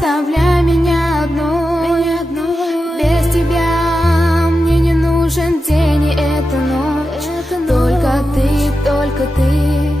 оставляй меня одну, меня одной. Без тебя мне не нужен день и эта ночь. эта ночь. Только ты, только ты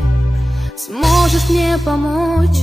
сможешь мне помочь.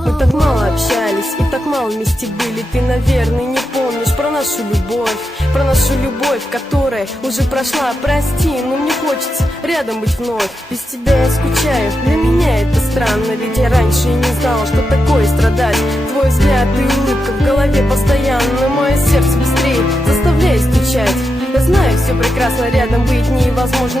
Мы так мало общались и так мало вместе были Ты, наверное, не помнишь про нашу любовь Про нашу любовь, которая уже прошла Прости, но мне хочется рядом быть вновь Без тебя я скучаю, для меня это странно Ведь я раньше и не знала, что такое страдать. Твой взгляд и улыбка в голове постоянно Мое сердце быстрее заставляет стучать. Я знаю, все прекрасно рядом быть невозможно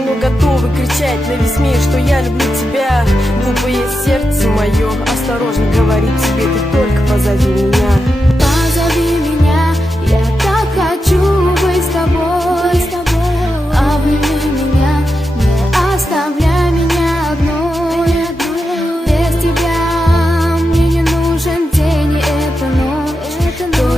Но готовы кричать на весь мир, что я люблю тебя. Глупое сердце мое осторожно говорит тебе Ты только позови меня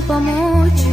помочь.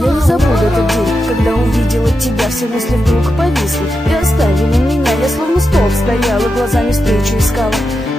Я не забуду этот день, когда увидела тебя Все мысли вдруг повисли и оставили меня. Я словно столб стояла, глазами встречу искала.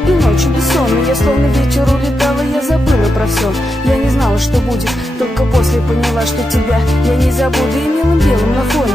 И ночью бессонной я словно вечер улетала Я забыла про все, я не знала, что будет Только после поняла, что тебя я не забуду. И милым белым на фоне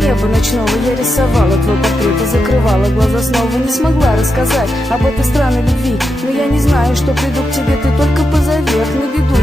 Небо ночного я рисовала твой портрет И закрывала глаза снова. Не смогла рассказать об этой странной любви Но я не знаю, что приду к тебе Ты только позови, ах, на беду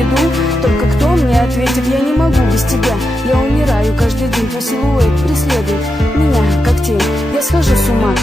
беду Только кто мне ответит, я не могу без тебя. Я умираю каждый день, твой силуэт преследует Меня, как тень, я схожу с ума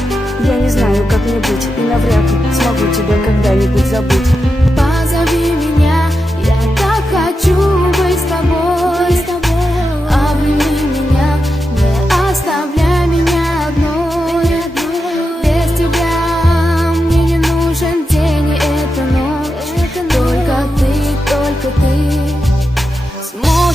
Я не знаю, как мне быть И навряд ли смогу тебя когда-нибудь забыть. Позови меня, я так хочу быть с тобой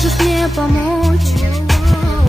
сможешь мне помочь?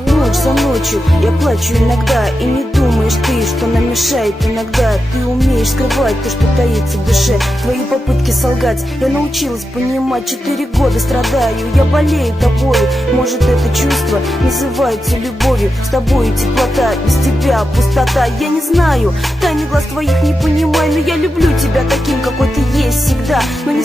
Ночь за ночью я плачу иногда И не думаешь ты, что нам мешает иногда. Ты умеешь скрывать то, что таится в душе. Твои попытки солгать я научилась понимать. Четыре года страдаю, я болею тобой Может это чувство называется любовью. С тобой теплота, без тебя пустота. Я не знаю, тайны глаз твоих не понимаю Но я люблю тебя таким, какой ты есть навсегда Но не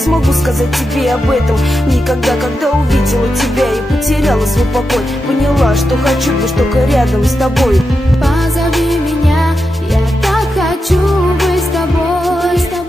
смогу сказать тебе об этом. Никогда, когда увидела тебя и потеряла свой покой Поняла, что хочу лишь только рядом с тобой. Позови меня, я так хочу быть с тобой, с тобой.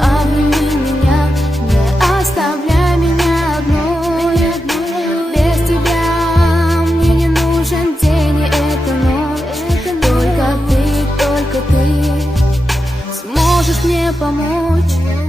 А меня, не оставляй меня одной. Без тебя мне не нужен день и эта ночь. Только ты, только ты сможешь мне помочь.